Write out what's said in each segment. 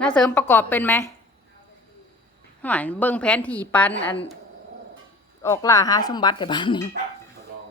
น้าเสริมประกอบเป็นไหมหมายเบิ่งแผนที่ปันอัน ออกล่าหาสมบัติแต่บ้านนี้ลอง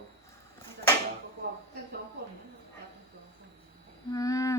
อืม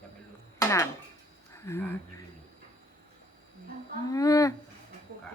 จะไม่รู้นั่น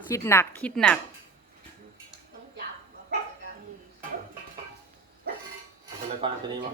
คิดหนักคิดหนักเป็นอะไรบ้างตัวนี้มั้ง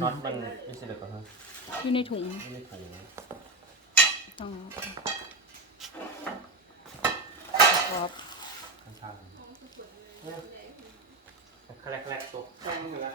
น็อตมันไม่ใช่เลยก่อนครับอยู่ในถุงไม่ได้ถุงนะต้องประกอบข้างๆเนี่ยแคลกแคลกตกแต่งไปแล้ว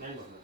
แน่นหมดเลย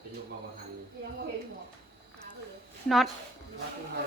เป็นยกมาบางทันน็อตมา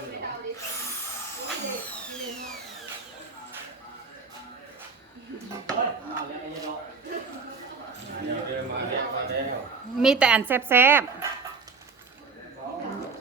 มีแต่อันแซบๆ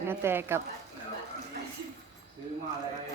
แล้วแต่กับซื้อมาเลยเ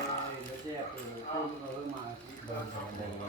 ดี๋ยวแจกเออต้มเออมาเดินมาเดินมา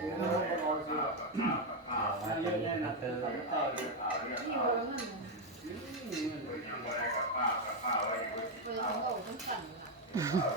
แล้วก็รอซื้อเอาไว้เยเป็อะนเ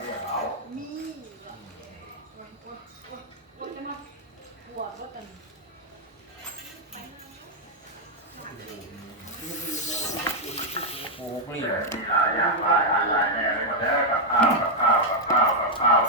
กลิ้ง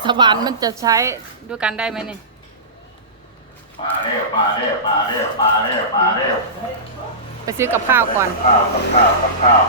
สว่านมันจะใช้ด้วยกันได้ไหมเนี่ยมาเร็วมาเร็วมาเร็วมาเร็วมาเร็วไปซื้อกับข้าวก่อน ข้าวกับข้าวกับข้าว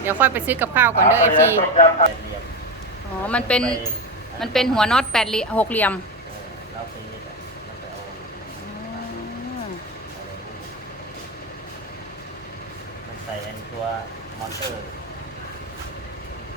เดี๋ยวค่อยไปซื้อกับข้าวก่อนเด้อเอฟซีแปดเหลี่ยมอ๋อ มันเป็น มันเป็นหัวน็อตแปดเหลี่ยมหกเหลี่ยมเออเราไปนี่แหละเราไปเอามันใส่อันตัว มอเตอร์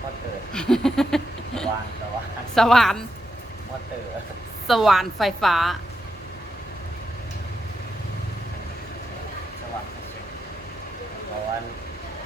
มอเตอร์วางแต่ว่าสว่านมอเตอร์สว่านไฟฟ้า สว่างเพราะว่า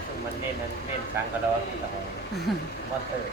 ซึ่งมันเล่นนั้นเล่นกลางกระดอนที่ตะหงมอเตอร์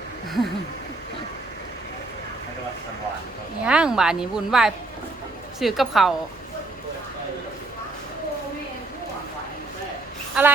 ไม่ได้ว่าสว่างก็ย่างบ้านนี้วุ่นวายซื้อกับเขาวอะไร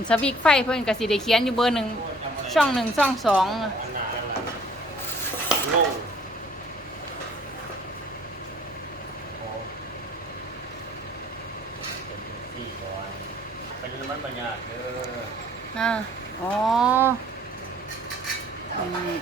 นสวิกไฟเพิ่นก็สิได้เขียนอยู่เบอร์หนึ่งช่องหนึ่งช่องสองอันหนาอันหนาโง่โอ้เป็นสี่ร้อยเป็นมันบรรยากเด้ออ่าอ๋ออืม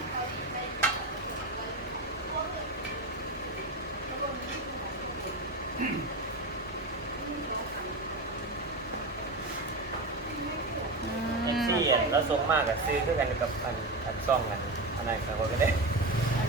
อื แท็กมซี่อะเราส่งมากกับซื้อคือกันกับอันอันซ่องกันอันไหนเขาก็ได้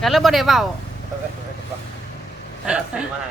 ก็เลยบ่ได้เว้าเราซื้อมา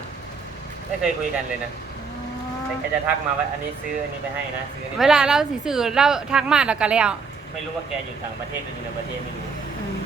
ไม่เคยคุยกันเลยนะแต่แกจะทักมาว่าอันนี้ซื้ออันนี้ไปให้นะซื้ออันนี้ไปเวลาเราสิซื้อเราทักมาแล้วก็แล้ว ไม่รู้ว่าแกอยู่ต่างประเทศหรืออยู่ในประเทศไม่รู้อืม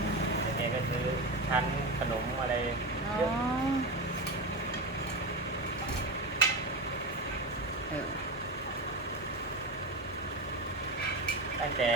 แต่แกก็ซื้อชั้นขนมอะไรอ๋เยออะ เออ ตั้ งแต่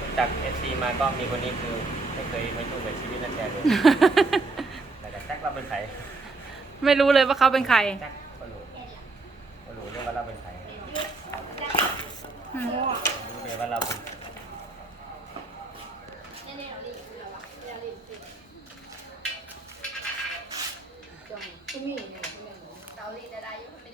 รู้จากเอฟซีมาก็มีคนนี้คือไม่เคยมายุ่งกับชีวิตนักแกเลย แต่ก็แจ็คเราเป็นใครไม่รู้เลยว่าเขาเป็นใครแจ็คก็รู้ก็รู้เรื่องว่าเราเป็นใครอืมรู้เลยว่าเราเป็น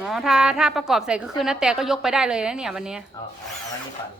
อ๋อถ้าถ้าประกอบใส่ก็คือนาแต่ก็ยกไปได้เลยนะเนี่ยวันนี้ เอาเอาเอาอันนี้ก่อน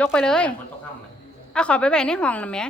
ยกไปเลยคนต้องข้ามไหมเอาขอไปไว้ในห้องนะแม่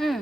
อืม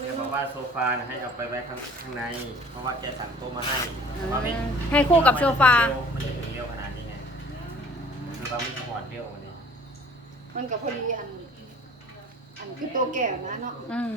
เดี๋ยวบอกว่าโซฟานะให้เอาไปไว้ข้างข้างใน เพราะว่าแกสั่งโต๊ะมาให้แต่ว่าไม่ให้คู่กับโซฟา มันจะถึงเร็วขนาดนี้ไงคือว่ามันหอดเร็วกว่านี้ มันก็พอดีอัน อันคือตัวแก่นะเนาะอืม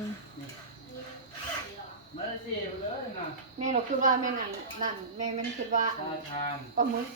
ไม่ได้เสียไปเลยนะแม่เราคิดว่าแม่นั่นนั่นแม่มันคิดว่าตาทานปลาหมึก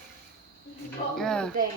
เออแดง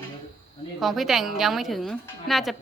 อันนี้ของพี่แต่งยังไม่ถึง น่าจะ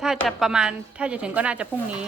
ถ้าจะประมาณ ถ้าจะถึงก็น่าจะพรุ่งนี้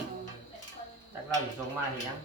จากเราอยู่ตรงมาทียัง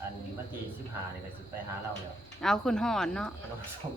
อันเมื่อกี้ชิบหาเนี่ยก็สิไปหาเราแล้วเอาขึ้นหอดเนาะมันต้องส่ง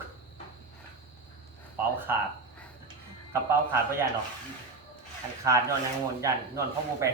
เป๋าขาดกระเป๋าขาดก็ยันหรอก อันขาดนอนยังงวนยันนอนพ่อโมแบง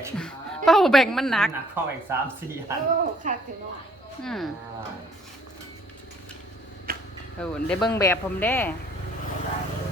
เป้าแบ่งมันหนัก หนักเข้าแบ่งสามสี่อันโอ้คักเถอะเนาะอืมอ่าเออได้เบิ่งแบบผมได้ได้เลย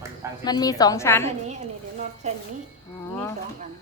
มันตั้งมันมีสองชั้นอันนี้อันนี้เดี๋ยวนอตใช่นี้อ๋อมีสองอัน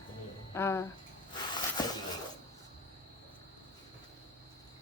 เออ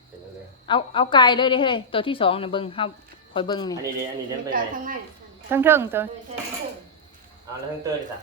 เป็นเลยเอาเอาไกลเลยเด้เฮ้ยตัวที่สองเนี่ยเบิ่งเฮาคอยเบิ่งนี่อันนี้เด้อันนี้เด้มีเป็นกาไงรข้างในทั้งเทิงตัว โดยใช้ทั้งเทิง เอาแล้วทั้งเตอร์ดิสัก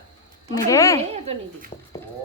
นี่เด้ตัวนี้ดิโอ้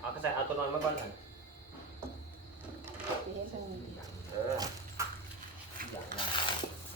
เอากระใส่เอาตัวนอนมาก่อนหันไปเห็นทางนี้ดิเอออย่างนะ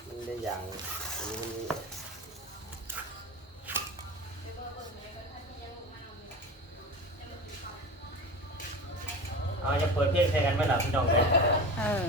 มันได้อย่างอันนี้มันมีเอาจะเปิดเพลงใช้กันไหมล่ะพี่น้องเลยเออ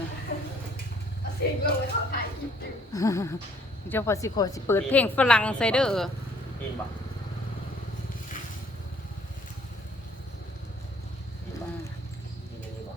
เอาเสียงลงไปเขาถ่ายคลิปอยู่เจ้าพอสิโคสิเปิดเพลงฝรั่งใส่เด้อ ปีนบ่ปีนบ่อืมปีนอันนี้บ่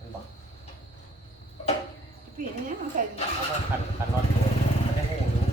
มันบ่ปีนี้มันใส่ดีเอามาขันขันน็อตตัวมันได้ให้อย่างรู้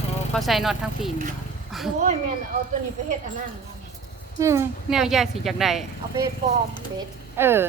โอ้เขาใส่น็อตทั้งปีนบ่โอ้ยแม่นเอาตัวนี้ไปเฮ็ดอันนั้น อืมแนวใหญ่สิจากใดเอาไปปลอมเบ็ด เออ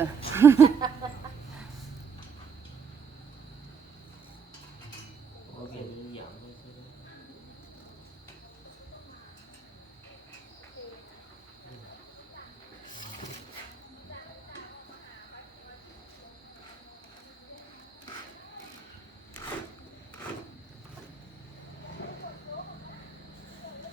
เคมีอย่างนี้ใช่ไหม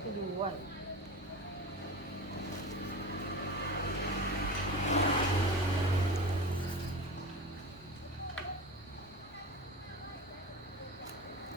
ไปดูว่า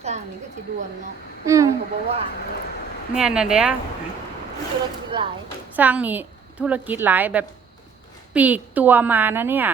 สร้างนี่ก็สิดวนเนาะอืม เขาก็บ่ว่างเลยแม่นน่ะเด้อธุรกิจหลายสร้างนี่ธุรกิจหลายแบบปีกตัวมานะเนี่ย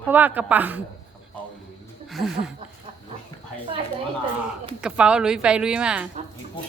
เพราะว่ากระเป๋า กระเป๋าอยู่นี่ไปป้าไปจะให้มาตัวนี้กระเป๋าลุยไปลุยมามีปุ๊บ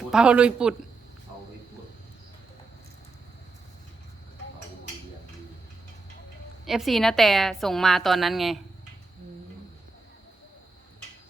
กระเป๋าลุยปุด เอาไว้ปุ๊บเอาไว้เรียงดี FC นะแต่ส่งมาตอนนั้นไง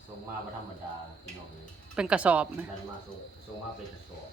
ส่งมาบ่ธรรมดาพี่น้อง เป็นกระสอบดันมาส่งส่งมาเป็นกระสอบ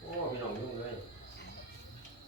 โอ้พี่น้องยุ่งเลย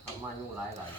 ทำมายุ่งหลายหลาย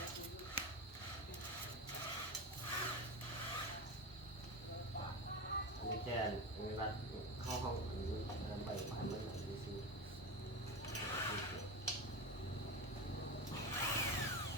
อันนี้แกนอันนี้รัดเข้าห้องอันนี้อันใบพันมันอันนี้สิ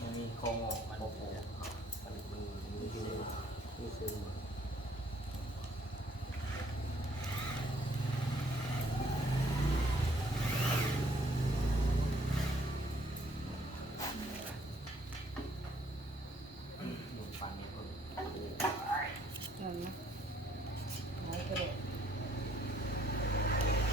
มันมีโครงออกมันเนี่ยมันมันมันมีซึมมีซึมปานนี้เพิ่ม นั่นนะหายไปเลย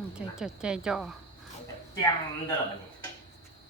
ตั้งใจจดใจจ่อเตรียมเดิมอันนี้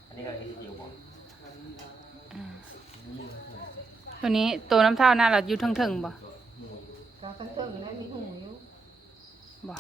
อันนี้ก็ที่อยู่บ่ตัวนี้ตัวน้ำเท่าหน้าเราอยู่เทิงๆบ่กาทั้งเทิงนะมีหูอยู่บ่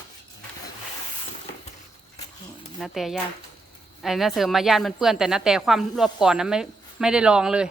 โอ้ยนาแต่ย่านไอ้นาเสริมมาย่านมันเปื้อนแต่นาแต่ความรอบก่อนนะไม่ไม่ได้ลองเลย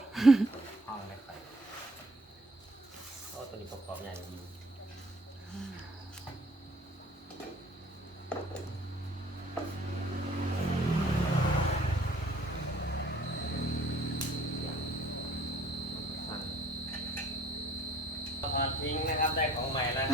ทิ้งนะครับได้ของใหม่แล้วค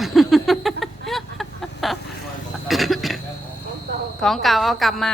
รับของเก่าเอากลับมา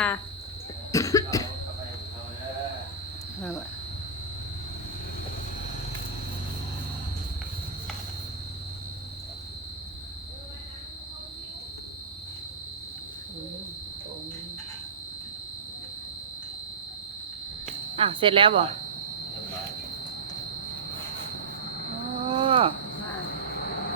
อะเสร็จแล้วบ่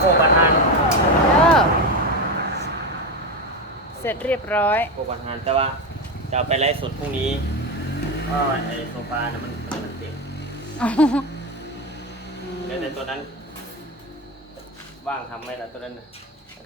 โอ้ประธานเออเสร็จเรียบร้อยโอ้ประธานแต่ว่าจะเอาไปไลฟ์สดพรุ่งนี้เพราะไอ้โซฟานะมันมันเต็มแล้วแต่ตัวนั้น ว่างทำไหมล่ะตัวนั้นน่ะ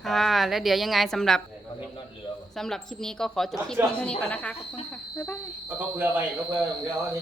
ค่ะ แล้วเดี๋ยวยังไงสำหรับเขาเห็นนอดเรือว่ะสำหรับคลิปนี้ก็ขอจบคลิปเพียงเท่านี้ก่อนนะคะ ขอบคุณค่ะ บ๊ายบาย ก็เขาเพื่อไปก็เพื่อเดี๋ยวเอาให้